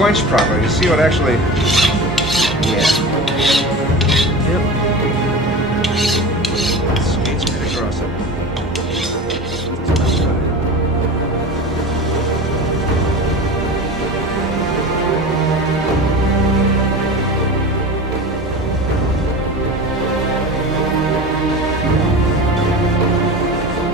quenched properly. You see what actually. Yeah.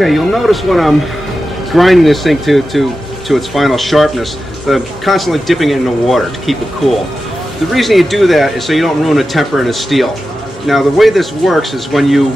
Okay, you'll notice when I'm grinding this thing to, to, to its final sharpness, I'm constantly dipping it in the water to keep it cool. The reason you do that is so you don't ruin a temper in a steel. Now the way this works is when you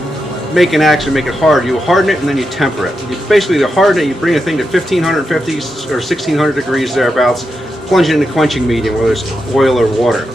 make an axe and make it hard, you harden it and then you temper it. You basically to harden it, you bring a thing to 1550 or 1600 degrees thereabouts, plunge it in a quenching medium, whether it's oil or water.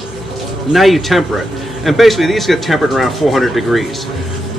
Now you temper it. And basically these get tempered around 400 degrees.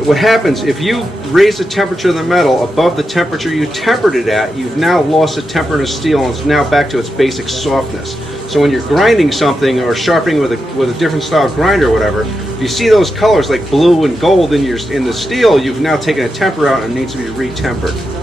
What happens if you raise the temperature of the metal above the temperature you tempered it at, you've now lost the temper of the steel and it's now back to its basic softness. So when you're grinding something or sharpening with a, with a different style grinder or whatever, if you see those colors like blue and gold in your in the steel, you've now taken a temper out and it needs to be retempered.